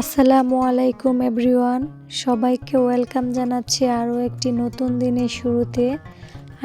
আসসালামু আলাইকুম এভরিওয়ান। সবাইকে ওয়েলকাম জানাচ্ছি আরও একটি নতুন দিনের শুরুতে।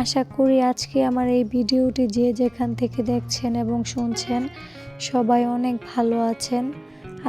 আশা করি আজকে আমার এই ভিডিওটি যে যেখান থেকে দেখছেন এবং শুনছেন সবাই অনেক ভালো আছেন।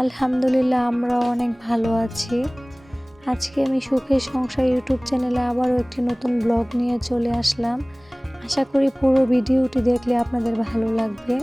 আলহামদুলিল্লাহ আমরা অনেক ভালো আছি। আজকে আমি সুখের সংসার ইউটিউব চ্যানেলে আবারও একটি নতুন ব্লগ নিয়ে চলে আসলাম। আশা করি পুরো ভিডিওটি দেখলে আপনাদের ভালো লাগবে।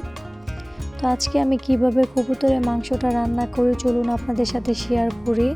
তো আজকে আমি কীভাবে কবুতরের মাংসটা রান্না করি চলুন আপনাদের সাথে শেয়ার করি।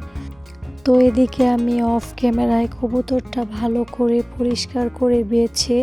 তো এদিকে আমি অফ ক্যামেরায় কবুতরটা ভালো করে পরিষ্কার করে বেছে,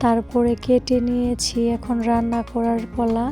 তারপরে কেটে নিয়েছি এখন রান্না করার পলা।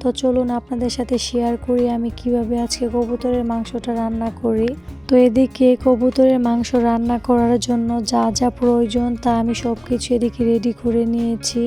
তো চলুন আপনাদের সাথে শেয়ার করি আমি কীভাবে আজকে কবুতরের মাংসটা রান্না করি। তো এদিকে কবুতরের মাংস রান্না করার জন্য যা যা প্রয়োজন তা আমি সব কিছু এদিকে রেডি করে নিয়েছি।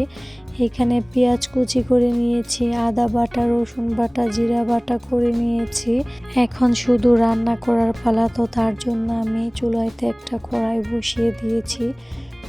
এখানে পেঁয়াজ কুচি করে নিয়েছি, আদা বাটা, রসুন বাটা, জিরা বাটা করে নিয়েছি। এখন শুধু রান্না করার পালা তো তার জন্য আমি চুলাইতে একটা কড়াই বসিয়ে দিয়েছি।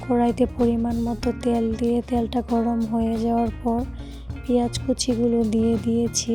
কড়াইতে পরিমাণ মতো তেল দিয়ে তেলটা গরম হয়ে যাওয়ার পর পেঁয়াজ কুচিগুলো দিয়ে দিয়েছি।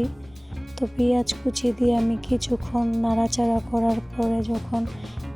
তো পেঁয়াজ কুচি দিয়ে আমি কিছুক্ষণ নাড়াচাড়া করার পরে যখন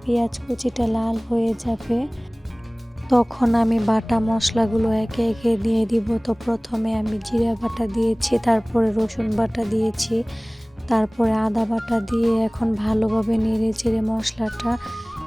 পেঁয়াজ কুচিটা লাল হয়ে যাবে, তখন আমি বাটা মশলাগুলো একে একে দিয়ে দিব। তো প্রথমে আমি জিরা বাটা দিয়েছি, তারপরে রসুন বাটা দিয়েছি, তারপরে আদা বাটা দিয়ে এখন ভালোভাবে নেড়ে চেড়ে মশলাটা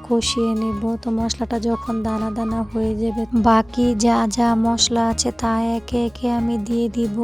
কষিয়ে নিব। তো মশলাটা যখন দানা দানা হয়ে যাবে, বাকি যা যা মশলা আছে তা একে একে আমি দিয়ে দিব।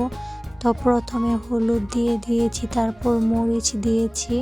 তো প্রথমে হলুদ দিয়ে দিয়েছি, তারপর মরিচ দিয়েছি,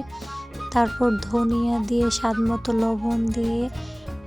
তারপর ধনিয়া দিয়ে, স্বাদ মতো লবণ দিয়ে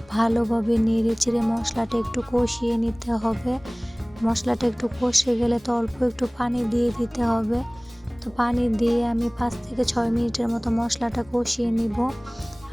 ভালোভাবে নেড়ে চেড়ে মশলাটা একটু কষিয়ে নিতে হবে। মশলাটা একটু কষে গেলে তো অল্প একটু পানি দিয়ে দিতে হবে। তো পানি দিয়ে আমি পাঁচ থেকে ছয় মিনিটের মতো মশলাটা কষিয়ে নিব।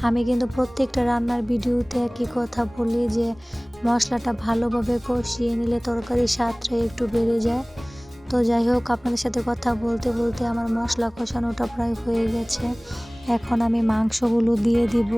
আমি কিন্তু প্রত্যেকটা রান্নার ভিডিওতে একই কথা বলি যে, মশলাটা ভালোভাবে কষিয়ে নিলে তরকারির স্বাদটা একটু বেড়ে যায়। তো যাই হোক, আপনাদের সাথে কথা বলতে বলতে আমার মশলা কষানোটা প্রায় হয়ে গেছে। এখন আমি মাংসগুলো দিয়ে দিব।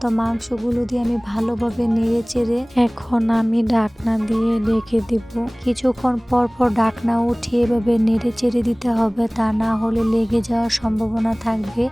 তো মাংসগুলো দিয়ে আমি ভালোভাবে নেড়ে চেড়ে এখন আমি ডাকনা দিয়ে রেখে দিব। কিছুক্ষণ পর পর ডাকনা উঠিয়ে এভাবে নেড়ে চেড়ে দিতে হবে, তা না হলে লেগে যাওয়ার সম্ভাবনা থাকবে।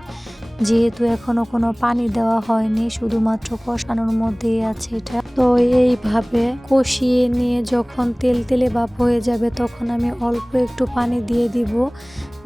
যেহেতু এখনও কোনো পানি দেওয়া হয়নি, শুধুমাত্র কষানোর মধ্যেই আছে এটা। তো এইভাবে কষিয়ে নিয়ে যখন তেল তেলে বাপ হয়ে যাবে, তখন আমি অল্প একটু পানি দিয়ে দিব।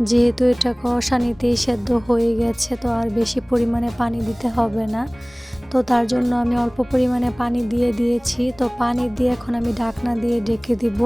যেহেতু এটা কষানিতেই সেদ্ধ হয়ে গেছে, তো আর বেশি পরিমাণে পানি দিতে হবে না। তো তার জন্য আমি অল্প পরিমাণে পানি দিয়ে দিয়েছি। তো পানি দিয়ে এখন আমি ডাকনা দিয়ে ডেকে দিব।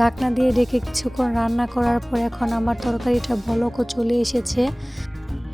ডাকনা দিয়ে ডেকে কিছুক্ষণ রান্না করার পর এখন আমার তরকারিটা বলকও চলে এসেছে।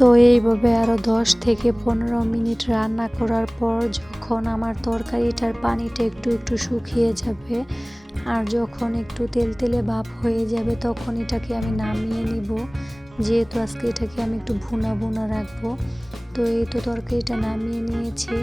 তো এইভাবে আরও দশ থেকে পনেরো মিনিট রান্না করার পর যখন আমার তরকারিটার পানিটা একটু একটু শুকিয়ে যাবে আর যখন একটু তেল তেলে ভাপ হয়ে যাবে তখন এটাকে আমি নামিয়ে নিব। যেহেতু আজকে এটাকে আমি একটু ভুনা ভুনা রাখব। তো এই তো তরকারিটা নামিয়ে নিয়েছি।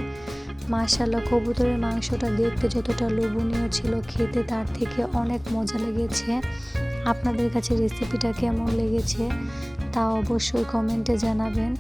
মাশাল্লাহ কবুতরের মাংসটা দেখতে যতটা লোভনীয় ছিল খেতে তার থেকে অনেক মজা লেগেছে। আপনাদের কাছে রেসিপিটা কেমন লেগেছে তা অবশ্যই কমেন্টে জানাবেন।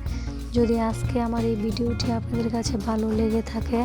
যদি আজকে আমার এই ভিডিওটি আপনাদের কাছে ভালো লেগে থাকে,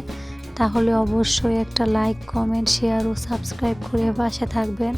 তাহলে অবশ্যই একটা লাইক কমেন্ট শেয়ার ও সাবস্ক্রাইব করে পাশে থাকবেন।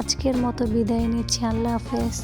আজকের মতো বিদায় নিচ্ছি, আল্লাহ হাফেজ।